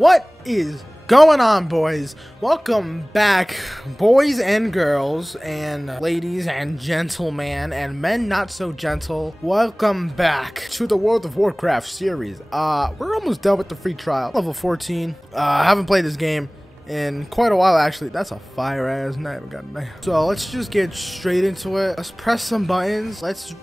What is going on, boys? Welcome back, boys and girls, and ladies and gentlemen, and men not so gentle. Welcome back to the World of Warcraft series. Uh, we're almost done with the free trial. Level 14. Uh, I haven't played this game in quite a while actually. That's a fire ass knife goddamn so let's just get straight into it. Let's press some buttons. Let's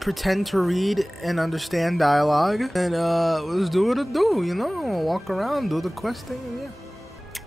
pretend to read and understand dialogue. And uh let's do what it do you know? Walk around do the quest thing yeah.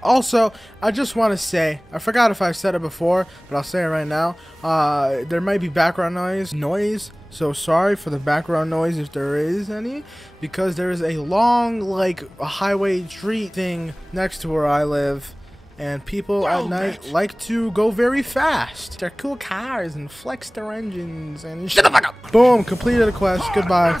Also i just want to say i forgot if i said it before but i'll say it right now. Uh there might be background noise noise. So sorry for the background noise if there is any because there is a long like a highway street thing next to where i live and people at night bitch. like to go very fast. They're cool cars and flex their engines and shut the fuck up. Boom, completed a quest. Goodbye.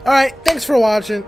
Alright, thanks for watching.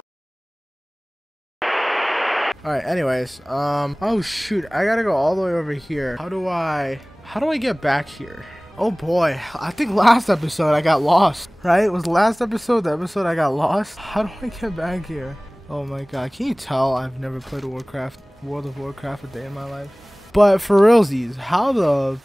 Alright, anyways, um, oh shoot, I gotta go all the way over here. How do I, how do I get back here? Oh boy, I think last episode I got lost, right? Was last episode the episode I got lost? How do I get back here? Oh my god, can you tell I've never played Warcraft, World of Warcraft a day in my life? But for realsies, how the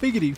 figgity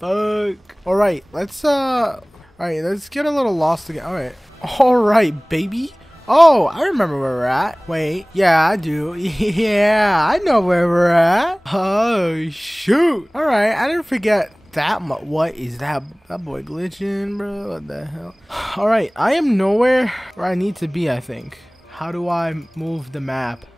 fuck? Alright, let's uh alright, let's get a little lost again. Alright. Alright, baby. Oh, I remember where we're at. Wait, yeah, I do. yeah, I know where we're at. Oh, shoot. Alright, I didn't forget that. What is that? That boy glitching, bro. What the hell? Alright, I am nowhere where I need to be, I think. How do I move the map?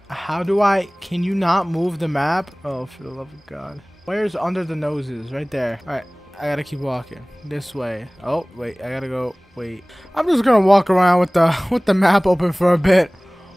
How do I... Can you not move the map? Oh, for the love of God. Where's under the noses? Right there. Alright. I gotta keep walking this way. Oh, wait, I gotta go. Wait, I'm just gonna walk around with the with the map open for a bit.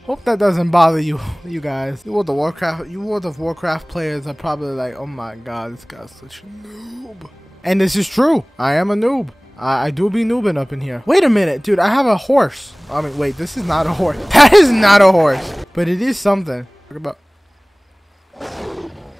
Hope that doesn't bother you, you guys. You World of Warcraft, you World of Warcraft players are probably like, oh my god, this guy's such a noob. And this is true. I am a noob. I, I do be noobing up in here. Wait a minute, dude. I have a horse. I mean, wait. This is not a horse. That is not a horse. But it is something. Talk about.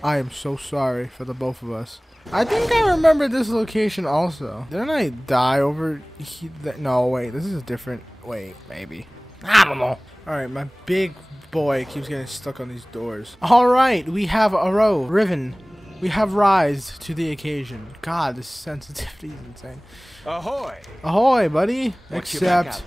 I am so sorry for the both of us. I think I remember this location also. Didn't I die over he, No, wait. This is a different... Wait, maybe. I don't know. Alright, my big boy keeps getting stuck on these doors. Alright, we have a row. Riven. We have rise to the occasion. God, this sensitivity is insane. Ahoy! Ahoy, buddy. Except,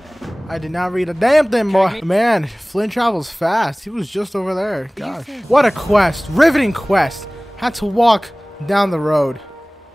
I did not read a damn thing, boy. Man, Flynn travels fast. He was just over there. Gosh. What a quest. Riveting quest. Had to walk down the road.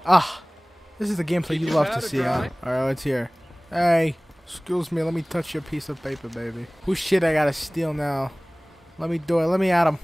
Ah, this is the gameplay you love to see, huh? Alright, let's. Hey, excuse me. Let me touch your piece of paper, baby. Whose shit I gotta steal now? Let me do it. Let me at him.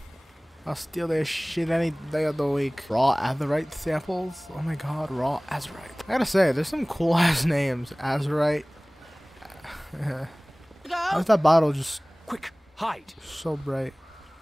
I'll steal their shit any day of the week. Raw Azerite samples? Oh my god, Raw Azerite. I gotta say, there's some cool ass names. Azerite. How's that bottle just... Quick, hide. So bright.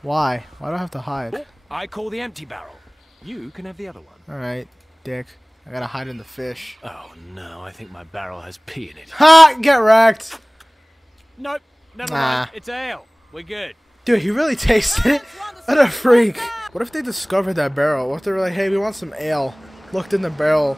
Why? Why do I have to hide? Oh, I call the empty barrel. You can have the other one. Alright, dick. I gotta hide in the fish. Oh no, I think my barrel has pee in it. Ha! Get wrecked! Nope, never nah. mind. It's ale. We're good. Dude, he really tasted it. What a freak. What if they discovered that barrel? What if they were like, hey, we want some ale? Looked in the barrel.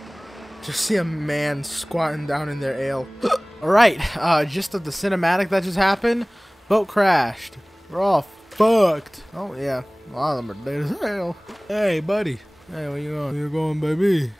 Just see a man squatting down in their ale. Alright, uh, just of the cinematic that just happened. Boat crashed. We're all fucked. Oh, yeah. A lot of them are dead as hell. Hey, buddy. Hey, where you going? Where you going, baby?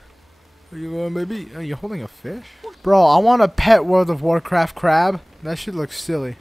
Where you going, baby? Oh, you holding a fish? Bro, I want a pet World of Warcraft crab. That shit looks silly.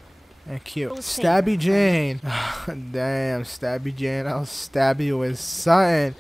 And cute. Stabby Jane. Damn, Stabby Jane. I'll stab you with something.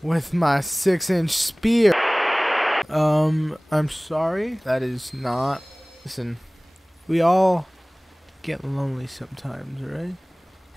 With my six inch spear. Um, I'm sorry. That is not. Listen, we all get lonely sometimes, right?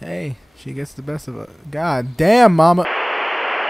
Hey, she gets the best of it. God damn, mama.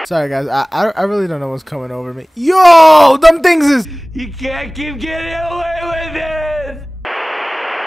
Sorry, guys. I, I, I really don't know what's coming over me. Yo, them things is. You can't keep getting away with it.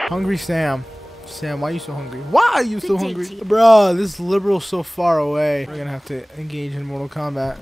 Hungry Sam. Sam, why are you so hungry? Why are you so hungry? Bro, this liberal's so far away. We're gonna have to engage in Mortal Kombat.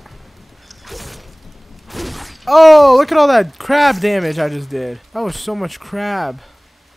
Oh, look at all that crab damage I just did. That was so much crab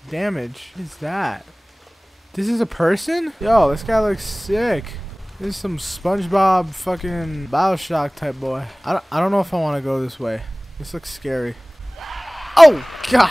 damage. What is that? This is a person? Yo, this guy looks sick. This is some SpongeBob fucking Bioshock type boy. I don't, I don't know if I want to go this way. This looks scary. Oh, God.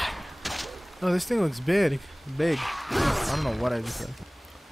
Oh, this thing looks big. Big. I don't know what I just said.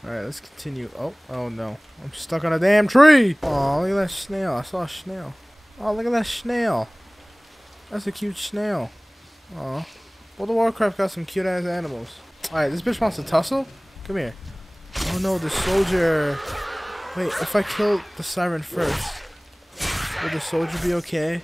Alright, let's continue. Oh, oh no. I'm stuck on a damn tree! Oh, look at that snail. I saw a snail. Oh, look at that snail. That's a cute snail. Oh. World of Warcraft got some cute ass animals. Alright, this bitch wants to tussle? Come here. Oh no, the soldier. Wait, if I kill the siren first, will the soldier be okay?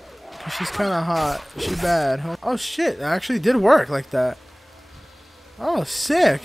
She's kind of hot. She bad? Huh? Oh shit, it actually did work like that. Oh, sick.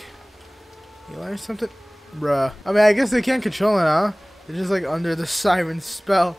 You learned something? Bruh. I mean, I guess they can't control it, huh? They're just like under the siren spell.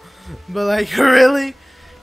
But like, really?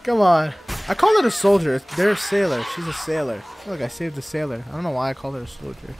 Come on. I call her a soldier. They're a sailor. She's a sailor. Look, I saved the sailor. I don't know why I call her a soldier.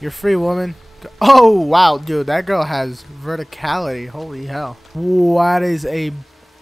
You're free, woman. Oh, wow, dude. That girl has verticality. Holy hell. What is a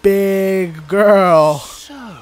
big girl? So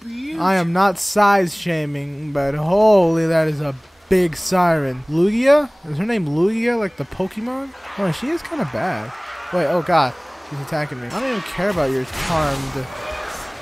beautiful. I am not size shaming, but holy, that is a big siren. Lugia? Is her name Lugia, like the Pokemon? Oh, she is kind of bad. Wait, oh god. She's attacking me. I don't even care about your charmed.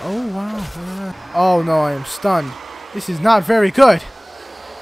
Oh, wow. Oh, no, I am stunned. This is not very good.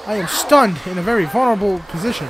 I am stunned in a very vulnerable position.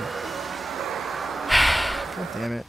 God damn it.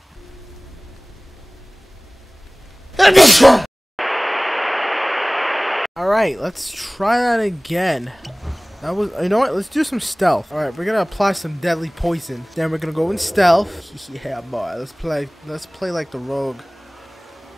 Alright, let's try that again. That was, you know what? Let's do some stealth. All right, we're gonna apply some deadly poison. Then we're gonna go in stealth. yeah, boy. Let's play. Let's play like the rogue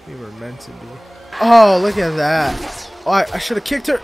we were meant to be. Oh, look at that. Oh, I, I should have kicked her.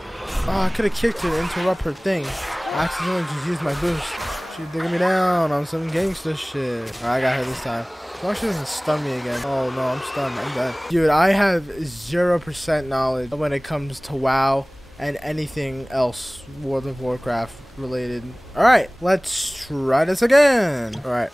Oh, I could have kicked her to interrupt her thing. I accidentally just used my boost. She's digging me down on some gangster shit. Right, I got her this time. As long as she doesn't stun me again. Oh no, I'm stunned. I'm dead. Dude, I have 0% knowledge when it comes to WoW and anything else World of Warcraft related. Alright, let's try this again. Alright,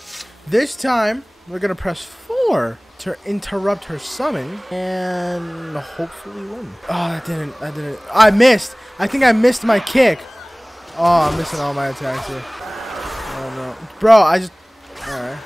this time we're going to press 4 to interrupt her summon and hopefully win. Oh, I didn't. I didn't. I missed. I think I missed my kick. Oh, I'm missing all my attacks here. Oh, no. Bro, I just... Alright.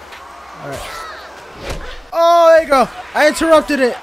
Alright. Oh, there you go. I interrupted it.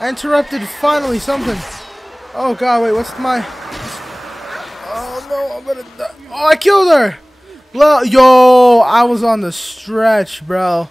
I interrupted finally something. Oh god, wait, what's my... Oh no, I'm gonna die. Oh, I killed her! Yo, I was on the stretch, bro.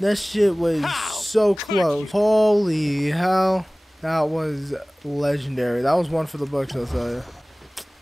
That shit was so close. Holy hell. That was legendary. That was one for the books, I'll tell you.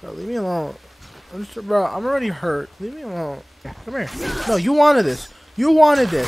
Bro, leave me alone. I'm just, bro, I'm already hurt. Leave me alone. Come here. No, you wanted this. You wanted this.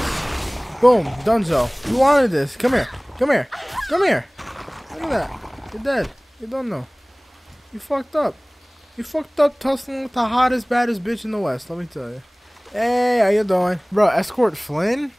Boom. Dunzo. You wanted this. Come here. Come here. Come here. Look at that. You're dead. You don't know. You fucked up. You fucked up tussling with the hottest, baddest bitch in the West, let me tell you. Hey, how you doing? Bro, escort Flynn?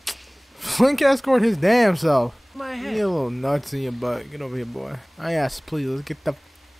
Flynn can escort his damn self. My head. You a little nuts in your butt. Get over here, boy. I ask, please, let's get the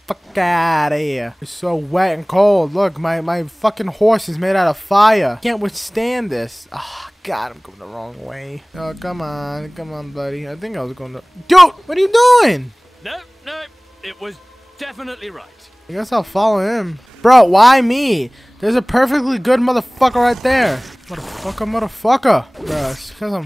fuck out of here. It's so wet and cold. Look, my, my fucking horse is made out of fire. Can't withstand this. Oh, God, I'm going the wrong way. Oh, come on. Come on, buddy. I think I was going to... Dude, what are you doing? No, no. It was definitely right. I guess I'll follow him. Bro, why me? There's a perfectly good motherfucker right there. Motherfucker, motherfucker. Bro, it's because I'm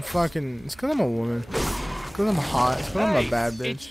fucking... It's because I'm a woman. It's because I'm hot. It's because hey, I'm a bad bitch.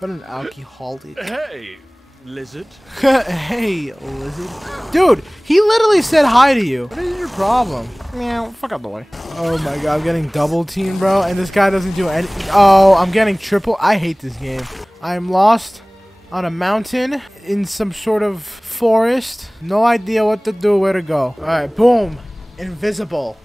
But an alcoholic. Hey, lizard. hey, lizard. Dude, he literally said hi to you. What is your problem? Meow, fuck out the way. Oh my god, I'm getting double team, bro. And this guy doesn't do any... Oh, I'm getting triple... I hate this game. I'm lost on a mountain in some sort of forest. No idea what to do, where to go. Alright, boom. Invisible.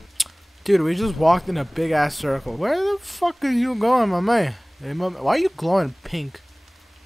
Dude, we just walked in a big ass circle. Where the fuck are you going, my man? Hey, my, why are you glowing pink?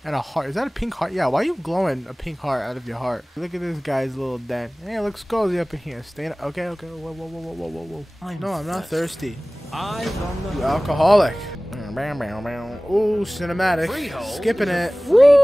And a heart. Is that a pink heart? Yeah, why are you glowing a pink heart out of your heart? Look at this guy's little dent. Hey, it looks cozy up in here. Stay in Okay, okay. Whoa, whoa, whoa, whoa, whoa, whoa. I'm no, I'm not thirsty. Eyes on the you alcoholic. Mm, Ooh, cinematic. Skipping it. Woo!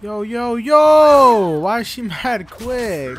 Yo, yo, yo! Why is she mad quick?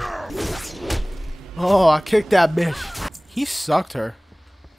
Oh, I kicked that bitch. He sucked her.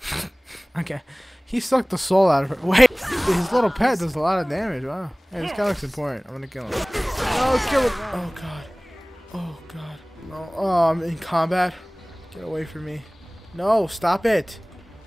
okay. He sucked the soul out of her. Wait, his little pet does a lot of damage. Wow. Hey, this guy looks important. I'm gonna kill him. Oh, no, kill him. Oh, God. Oh, God. No. Oh, I'm in combat. Get away from me. No, stop it.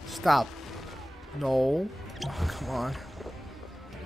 Stop. No. Oh, come on.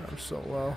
I'm so low.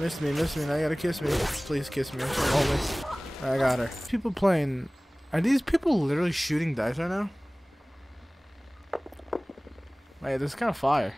Miss me, miss me. Now you gotta kiss me. Please kiss me. Always. I got her. People playing Are these people literally shooting dice right now? Wait, this is kind of fire.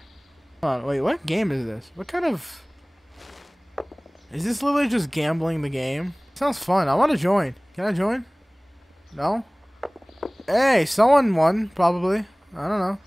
Hold on, wait, what game is this? What kind of... Is this literally just gambling the game? Sounds fun. I want to join. Can I join? No? Hey, someone won, probably. I don't know.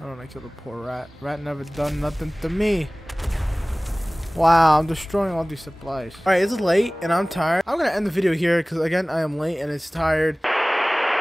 I don't know, I killed a poor rat. Rat never done nothing to me. Wow, I'm destroying all these supplies. Alright, it's late and I'm tired. I'm gonna end the video here because again, I am late and it's tired.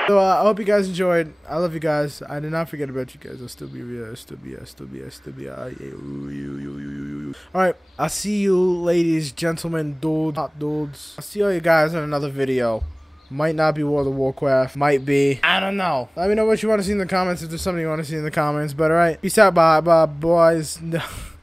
So uh, I hope you guys enjoyed. I love you guys. I did not forget about you guys. I'll still be real. I'll Still be. I'll Still be. I'll Still be. All right. I'll see you, ladies, gentlemen, dudes, hot dudes. I'll see all you guys in another video. Might not be World of Warcraft. Might be. I don't know. Let me know what you want to see in the comments if there's something you want to see in the comments. But all right. Peace out, bye, bye, boys.